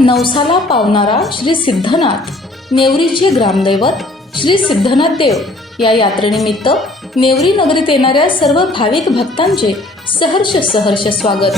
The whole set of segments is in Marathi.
नवसाला पावणारा श्री सिद्धनाथ नेवरीचे ग्रामदैवत श्री सिद्धनाथ देव. या यात्रेनिमित्त नेवरी नगरीत येणाऱ्या सर्व भाविक भक्तांचे सहर्ष सहर्ष स्वागत.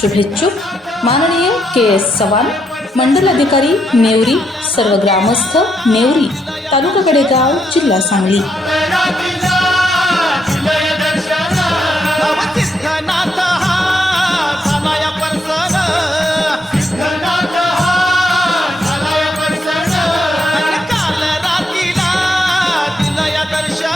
शुभेच्छुक. माननीय के एस चव्हाण मंडल अधिकारी नेवरी सर्व ग्रामस्थ नेवरी तालुका कडेगाव जिल्हा सांगली.